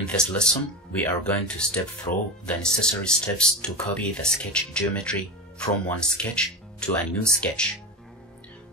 In this lesson, we are going to step through the necessary steps to copy the sketch geometry from one sketch to a new sketch.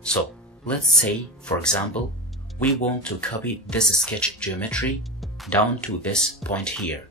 So, let's say, for example, we want to copy this sketch geometry down to this point here.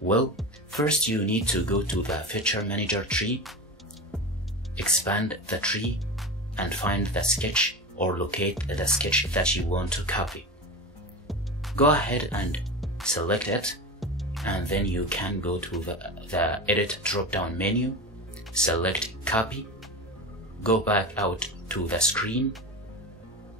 Well, first you need to go to the feature manager tree, expand the tree, and find the sketch or locate the sketch that you want to copy go ahead and select it and then you can go to the, the edit drop down menu select copy go back out to the screen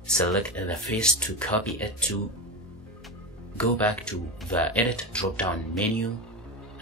select the face to copy it to go back to the edit drop down menu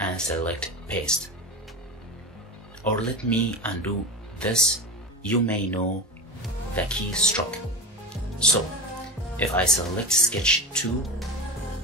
and select paste. Or let me undo this. You may know the keystroke so if I select sketch 2,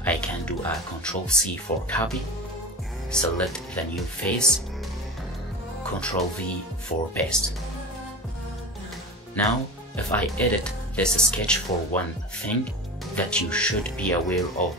I can do a Ctrl C for copy, select the new face, Ctrl V for paste. Now, if I edit this sketch for one thing that you should be aware of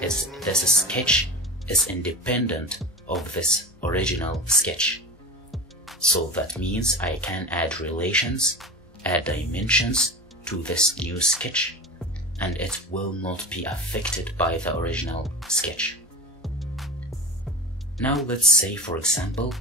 is this sketch is independent of this original sketch. So that means I can add relations, add dimensions to this new sketch and it will not be affected by the original sketch. Now let's say for example,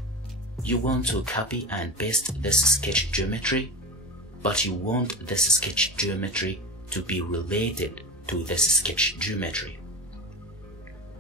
you want to copy and paste this sketch geometry, but you want this sketch geometry to be related to this sketch geometry.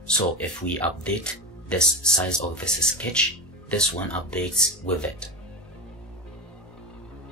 So if we update this size of this sketch, this one updates with it.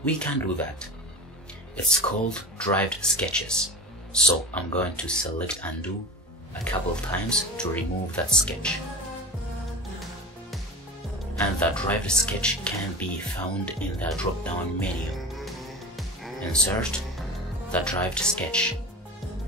We can do that. It's called derived sketches. So I'm going to select undo a couple times to remove that sketch. And the derived sketch can be found in the drop-down menu. Insert the derived sketch.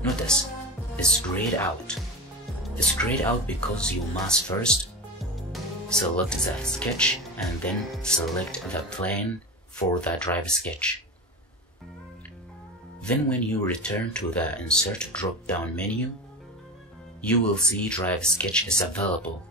Notice, it's grayed out. It's grayed out because you must first select the sketch and then select the plane for the derived sketch. Then when you return to the Insert drop-down menu, you will see Derived Sketch is available.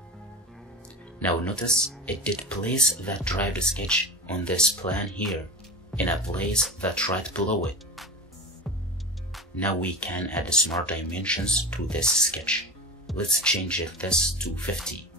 Now notice it did place that Derived Sketch on this plan here, in a place that's right below it. Now we can add smart dimensions to this sketch. Let's change this to 50.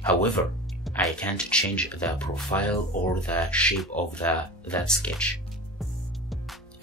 However, I can't change the profile or the shape of the that sketch.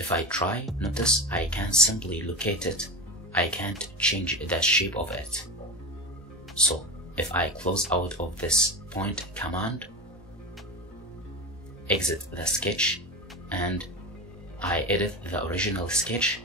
If I try, notice I can't simply locate it. I can't change the shape of it. So if I close out of this point command, exit the sketch and I edit the original sketch,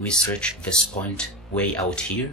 we stretch this point way out here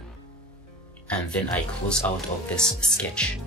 and then I close out of this sketch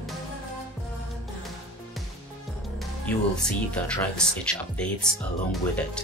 you will see the Derived Sketch updates along with it.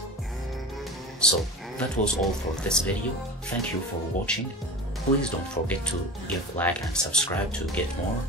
So that was all for this video. Thank you for watching. Please don't forget to give like and subscribe to get more.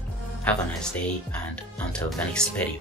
Have a nice day and until the next video.